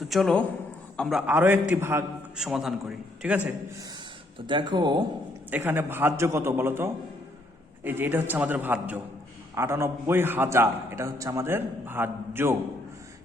তো চলো আমরা আরও একটি ভাগ সমাধান করি, ঠিক আছে? তো দেখো, এখানে ভাজ্য কত বলো তো? এই যে এটা হচ্ছে আমাদের ভাজ্য। আটানব্বই হাজার, এটা হচ্ছে আমাদের ভাজ্য।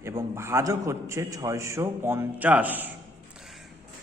এবং ভাজক হচ্ছে ছয়শো পঞ্চাশ।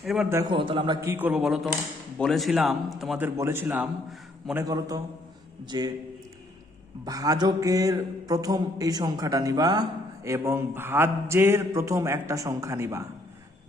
এবার দেখো, তাহলে আমরা কি করব বলো তো? বলেছিলাম, তোমাদের বলেছিলাম, মনে করো তো, যে ভাজকের প্রথম এই সংখ্যাটা নিবা। এবং ভাজ্যের প্রথম একটা সংখ্যা নিবা।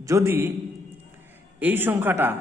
যদি এই সংখ্যাটা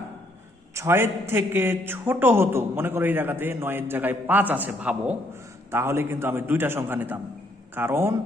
ছয়ের থেকে ছোট হতো, মনে করো এই জায়গাতে নয়ের জায়গায় পাঁচ আছে ভাবো, তাহলে কিন্তু আমি দুইটা সংখ্যা নিতাম। কারণ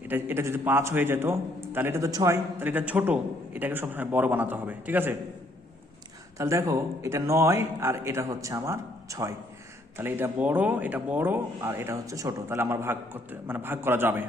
এটা এটা যদি পাঁচ হয়ে যেত, তাহলে এটা তো ছয়, তাহলে এটা ছোট, এটাকে সবসময় বড় বানাতে হবে, ঠিক আছে? তাহলে দেখো, এটা নয় আর এটা হচ্ছে আমার ছয়। তাহলে এটা বড় এটা বড় আর এটা হচ্ছে ছোট, তাহলে আমার ভাগ করতে মানে ভাগ করা যাবে।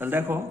তাহলে দেখো,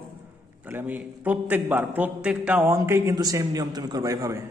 তাহলে আমি প্রত্যেকবার, প্রত্যেকটা অঙ্কেই কিন্তু সেম নিয়ম তুমি করবা এইভাবে।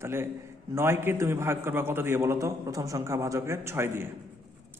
তাহলে নয়কে তুমি ভাগ করবা কত দিয়ে বলো তো? প্রথম সংখ্যা ভাজকের ছয় দিয়ে।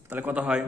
তাহলে কত হয়?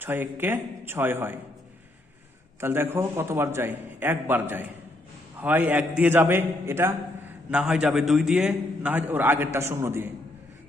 ছয় এককে ছয় হয়। তাহলে দেখো কতবার যায়? একবার যায়। হয় এক দিয়ে যাবে এটা, না হয় যাবে দুই দিয়ে, না হয় ওর আগেরটা শূন্য দিয়ে।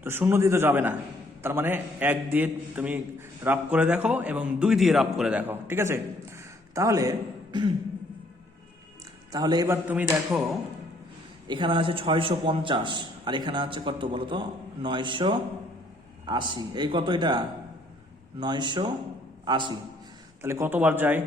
তো শূন্য দিয়ে তো যাবে না। তার মানে এক দিয়ে তুমি রাপ করে দেখো এবং দুই দিয়ে রাপ করে দেখো, ঠিক আছে? তাহলে তাহলে এবার তুমি দেখো, এখানে আছে ছয়শো পঞ্চাশ, আর এখানে আছে কত বলো তো? নয়শো আশি। এই কত এটা? নয়শো আশি। তাহলে কতবার যায়?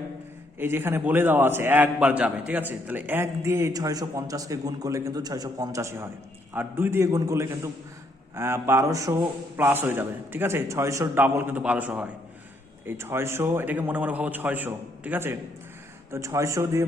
এই যে এখানে বলে দেওয়া আছে, একবার যাবে, ঠিক আছে? তাহলে এক দিয়ে এই ছয়শো পঞ্চাশকে গুণ করলে কিন্তু ছয়শো পঞ্চাশই হয়। আর দুই দিয়ে গুণ করলে কিন্তু বারোশো প্লাস হয়ে যাবে, ঠিক আছে? ছয়শোর ডাবল কিন্তু বারোশো হয়। এই ছয়শো, এটাকে মনে মনে ভাবো ছয়শো, ঠিক আছে? তো ছয়শো দিয়ে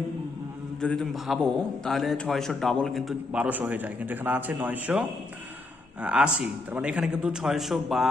যদি তুমি ভাবো, তাহলে ছয়শো ডাবল কিন্তু বারোশো হয়ে যায়। কিন্তু এখানে আছে নয়শো আশি। তার মানে এখানে কিন্তু ছয়শো বা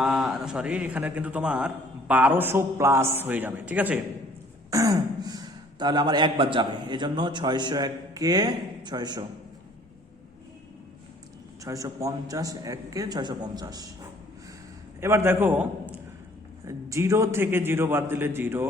সরি এখানে কিন্তু তোমার বারোশো প্লাস হয়ে যাবে, ঠিক আছে? তাহলে আমার একবার যাবে। এই জন্য ছয়শো এককে ছয়শো। ছয়শো পঞ্চাশ এককে ছয়শো পঞ্চাশ। এবার দেখো জিরো থেকে জিরো বাদ দিলে জিরো,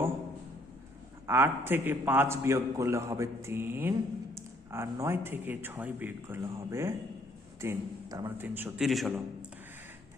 আট থেকে পাঁচ বিয়োগ করলে হবে তিন, আর নয় থেকে ছয় বিয়োগ করলে হবে তিন, তার মানে তিনশো তিরিশ হলো।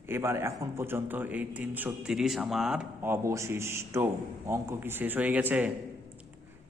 এবার এখন পর্যন্ত এই তিনশো তিরিশ আমার অবশিষ্ট। অঙ্ক কি শেষ হয়ে গেছে?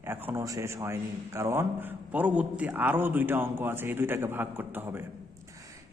এখনও শেষ হয়নি, কারণ পরবর্তী আরও দুইটা অঙ্ক আছে, এই দুইটাকে ভাগ করতে হবে।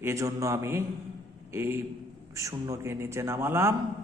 এজন্য আমি এই শূন্যকে নিচে নামালাম।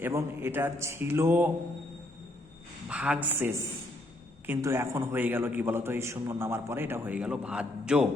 এবং এটা ছিল ভাগশেষ। কিন্তু এখন হয়ে গেল কি বলতো? এই শূন্য নামার পরে এটা হয়ে গেল ভাজ্য।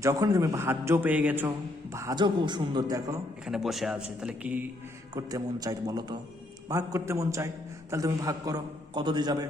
যখন তুমি ভাজ্য পেয়ে গেছো ভাজও খুব সুন্দর দেখো, এখানে বসে আছে। তাহলে কি করতে মন চাই বলো তো? ভাগ করতে মন চাই তাহলে তুমি ভাগ করো। কত দিয়ে যাবে?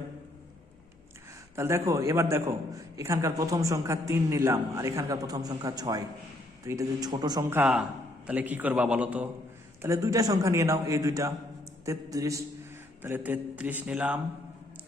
তাহলে দেখো, এবার দেখো, এখানকার প্রথম সংখ্যা তিন নিলাম, আর এখানকার প্রথম সংখ্যা ছয়। তো এটা যদি ছোট সংখ্যা, তাহলে কি করবা বলো তো? তাহলে দুইটা সংখ্যা নিয়ে নাও, এই দুইটা। তেত্রিশ, তাহলে তেত্রিশ নিলাম,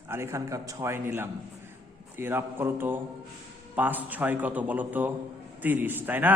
আর এখানকার ছয় নিলাম। এর আপ করো তো, পাঁচ ছয় কত বলো তো? তিরিশ, তাই না?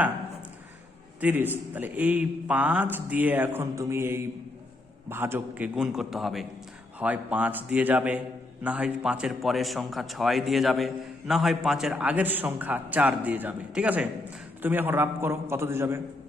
তিরিশ, তাহলে এই পাঁচ দিয়ে এখন তুমি এই ভাজককে গুণ করতে হবে। হয় পাঁচ দিয়ে যাবে, না হয় পাঁচের পরের সংখ্যা ছয় দিয়ে যাবে, না হয় পাঁচের আগের সংখ্যা চার দিয়ে যাবে, ঠিক আছে? তুমি এখন রাপ করো, কত দিয়ে যাবে?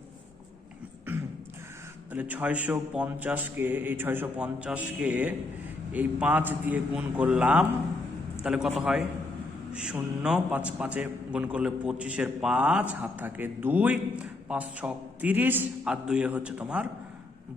তাহলে ছয়শো পঞ্চাশকে, এই ছয়শো পঞ্চাশকে এই পাঁচ দিয়ে গুণ করলাম, তাহলে কত হয়? শূন্য, পাঁচ পাঁচে গুণ করলে পঁচিশের পাঁচ, হাত থাকে দুই, পাঁচ ছ তিরিশ, আর দুইয়ে হচ্ছে তোমার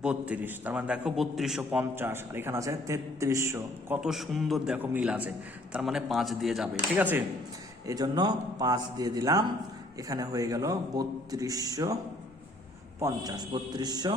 বত্রিশ। তার মানে দেখো বত্রিশশো পঞ্চাশ, আর এখানে আছে তেত্রিশশো। কত সুন্দর দেখো মিল আছে, তার মানে পাঁচ দিয়ে যাবে, ঠিক আছে? এই জন্য পাঁচ দিয়ে দিলাম, এখানে হয়ে গেল বত্রিশশো পঞ্চাশ, বত্রিশশো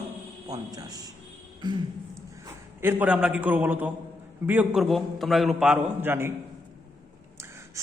পঞ্চাশ। এরপরে আমরা কি করব বলো তো বিয়োগ করব, তোমরা এগুলো পারো, জানি।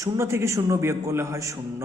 শূন্য থেকে শূন্য বিয়োগ করলে হয় শূন্য।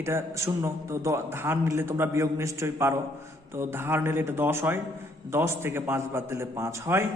এটা শূন্য, তো ধার নিলে তোমরা বিয়োগ নিশ্চয়ই পারো। তো ধার নিলে এটা দশ হয়, দশ থেকে পাঁচ বাদ দিলে পাঁচ হয়,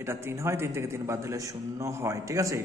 এটা তিন হয়, তিন থেকে তিন বাদ দিলে শূন্য হয়, ঠিক আছে?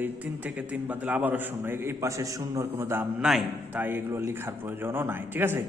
এই তিন থেকে তিন বাদ দিলে আবারও শূন্য এই পাশে শূন্যর কোনো দাম নাই, তাই এগুলো লেখার প্রয়োজনও নাই, ঠিক আছে?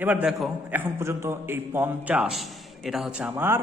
এবার দেখো, এখন পর্যন্ত এই পঞ্চাশ এটা হচ্ছে আমার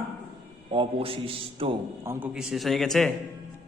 অবশিষ্ট। অঙ্ক কি শেষ হয়ে গেছে?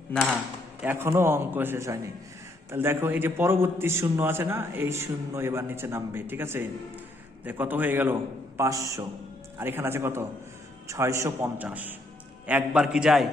না, এখনও অঙ্ক শেষ হয়নি। তাহলে দেখো, এই যে পরবর্তী শূন্য আছে না, এই শূন্য এবার নিচে নামবে, ঠিক আছে? দেখ, কত হয়ে গেল? পাঁচশো। আর এখানে আছে কত? ছয়শো পঞ্চাশ। একবার কি যায়?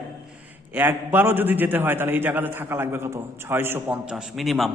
একবারও যদি যেতে হয়, তাহলে এই জায়গাতে থাকা লাগবে কত? ছয়শো পঞ্চাশ মিনিমাম।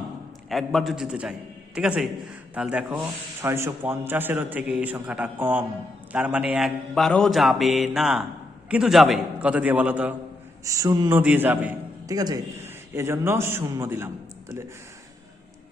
একবার যদি যেতে চাই। ঠিক আছে? তাহলে দেখো, ছয়শো পঞ্চাশেরও থেকে এই সংখ্যাটা কম। তার মানে একবারও যাবে না। কিন্তু যাবে। কত দিয়ে বলো তো? শূন্য দিয়ে যাবে। ঠিক আছে? এজন্য শূন্য দিলাম। তাহলে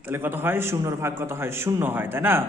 তাহলে কত হয়? শূন্যর ভাগ কত হয়? শূন্য হয়, তাই না?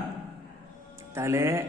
তাহলে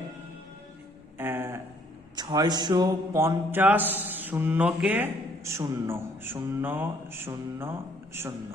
ছয়শো পঞ্চাশ শূন্যকে শূন্য। শূন্য শূন্য শূন্য।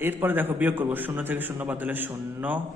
এরপরে দেখো বিয়োগ করব। শূন্য থেকে শূন্য বাদ দিলে শূন্য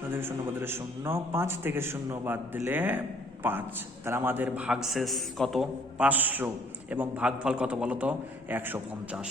শূন্য থেকে শূন্য বাদ দিলে শূন্য, পাঁচ থেকে শূন্য বাদ দিলে পাঁচ। তাহলে আমাদের ভাগ শেষ কত? পাঁচশো। এবং ভাগফল কত বলো তো? একশো পঞ্চাশ।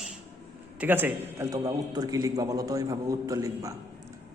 ঠিক আছে? তাহলে তোমরা উত্তর কি লিখবা বলো তো? এইভাবে উত্তর লিখবা।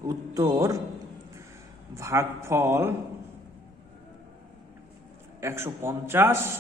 উত্তর, ভাগফল একশো পঞ্চাশ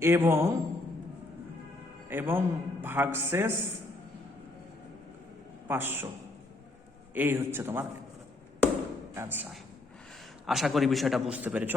এবং এবং ভাগশেষ পাঁচশো। এই হচ্ছে তোমার অ্যান্সার আশা করি বিষয়টা বুঝতে পেরেছ।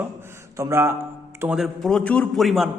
তোমরা, তোমাদের প্রচুর পরিমাণ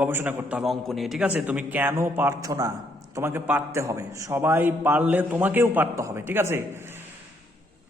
গবেষণা করতে হবে অঙ্ক নিয়ে, ঠিক আছে? তুমি কেন পারছ না? তোমাকে পারতে হবে। সবাই পারলে তোমাকেও পারতে হবে, ঠিক আছে?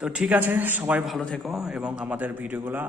তো ঠিক আছে, সবাই ভালো থেকো এবং আমাদের ভিডিওগুলো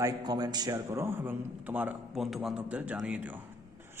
লাইক কমেন্ট শেয়ার করো এবং তোমার বন্ধু বান্ধবদের জানিয়ে দিও।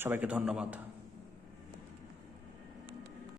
সবাইকে ধন্যবাদ।